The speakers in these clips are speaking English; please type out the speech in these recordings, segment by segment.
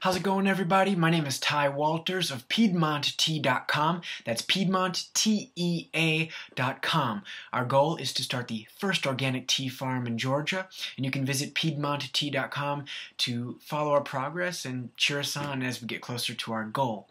How's it going, everybody? My name is Ty Walters of PiedmontTea.com. That's PiedmontTEA.com. Our goal is to start the first organic tea farm in Georgia, and you can visit PiedmontTea.com to follow our progress and cheer us on as we get closer to our goal.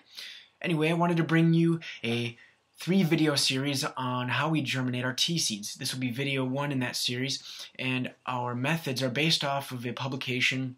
Anyway, I wanted to bring you a three video series on how we germinate our tea seeds. This will be video one in that series, and our methods are based off of a publication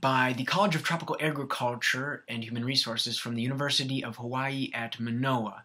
by the College of Tropical Agriculture and Human Resources from the University of Hawaii at Manoa.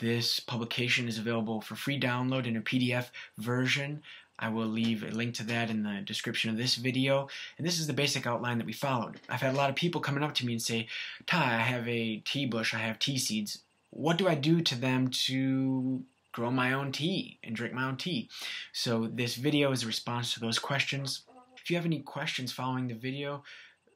This publication is available for free download in a PDF version. I will leave a link to that in the description of this video. And this is the basic outline that we followed. I've had a lot of people coming up to me and say, Ty, I have a tea bush, I have tea seeds. What do I do to them to grow my own tea and drink my own tea? So this video is a response to those questions. If you have any questions following the video,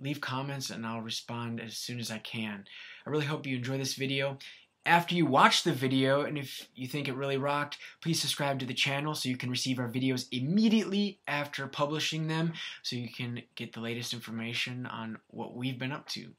leave comments and I'll respond as soon as I can. I really hope you enjoy this video. After you watch the video, and if you think it really rocked, please subscribe to the channel so you can receive our videos immediately after publishing them so you can get the latest information on what we've been up to.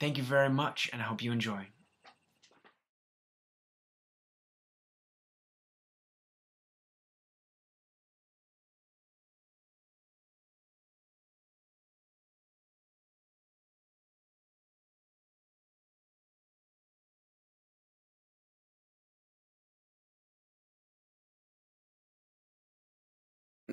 Thank you very much, and I hope you enjoy.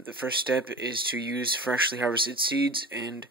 The first step is to use freshly harvested seeds and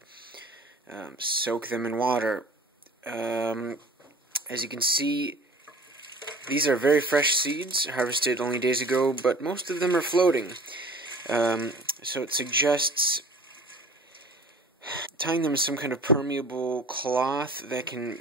um, soak them in water. Um, as you can see, these are very fresh seeds, harvested only days ago, but most of them are floating. Um, so it suggests tying them in some kind of permeable cloth that can,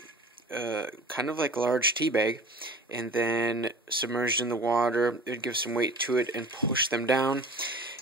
uh, kind of like a large tea bag, and then submerged in the water, it would give some weight to it and push them down.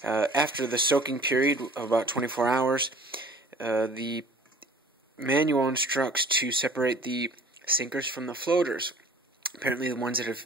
Uh, after the soaking period, of about 24 hours, uh, the manual instructs to separate the sinkers from the floaters. Apparently, the ones that have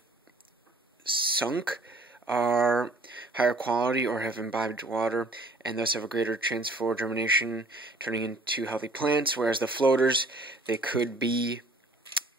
sunk are higher quality or have imbibed water and thus have a greater chance for germination turning into healthy plants, whereas the floaters, they could be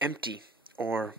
empty or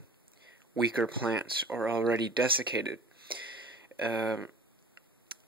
weaker plants or already desiccated. Um,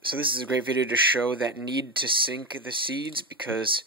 so this is a great video to show that need to sink the seeds because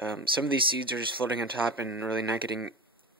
um, some of these seeds are just floating on top and really not getting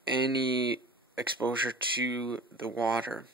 any exposure to the water.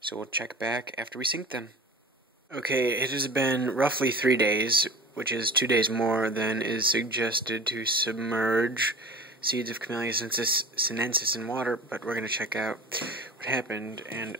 So we'll check back after we sink them. Okay, it has been roughly three days, which is two days more than is suggested to submerge seeds of Camellia sinensis in water, but we're going to check out what happened, and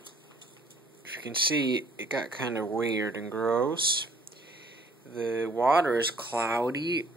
if you can see, it got kind of weird and gross. The water is cloudy.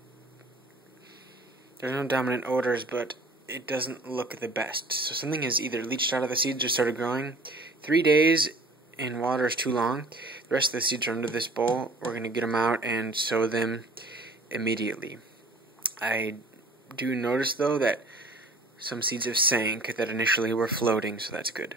There's no dominant odors, but it doesn't look the best. So something has either leached out of the seeds or started growing. Three days in water is too long. The rest of the seeds are under this bowl. We're going to get them out and sow them immediately. I do notice, though, that some seeds have sank that initially were floating, so that's good.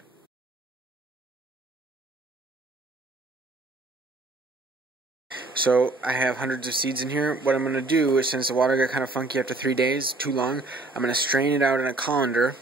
So I have hundreds of seeds in here. What I'm going to do is, since the water got kind of funky after three days, too long, I'm going to strain it out in a colander,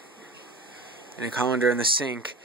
in a colander in the sink.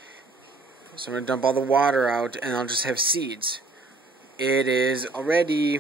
So I'm going to dump all the water out, and I'll just have seeds. It is already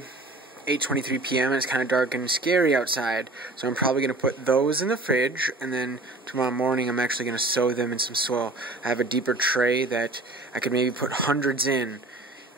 8.23 p.m. and it's kind of dark and scary outside, so I'm probably going to put those in the fridge, and then tomorrow morning I'm actually going to sow them in some soil. I have a deeper tray that I could maybe put hundreds in.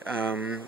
Um,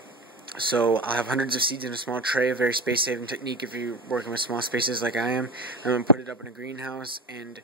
so I'll have hundreds of seeds in a small tray, a very space saving technique if you're working with small spaces like I am. I'm going to put it up in a greenhouse and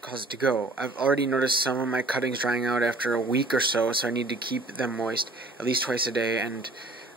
cause it to go. I've already noticed some of my cuttings drying out after a week or so, so I need to keep them moist at least twice a day and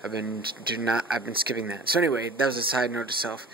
I've been do not I've been skipping that. So anyway, that was a side note to self.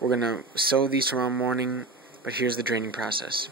We're going to sow these tomorrow morning, but here's the draining process.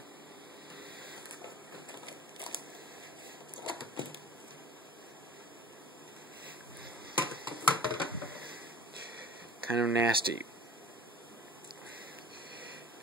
Kind of nasty.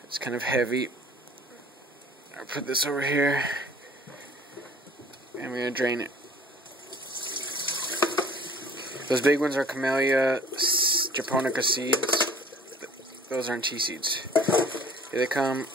It's kind of heavy. I'll put this over here and we're going to drain it. Those big ones are Camellia japonica seeds. Those aren't tea seeds. Here they come.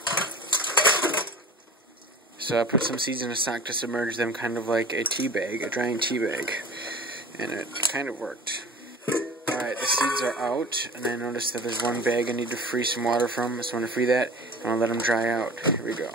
So I put some seeds in a sock to submerge them kind of like a tea bag, a drying tea bag. And it kind of worked. Alright, the seeds are out, and I noticed that there's one bag I need to free some water from, so I'm going to free that, and I'll let them dry out. Here we go.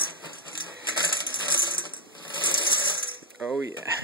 Oh yeah.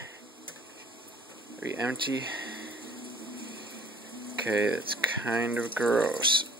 We empty? Okay, that's kind of gross.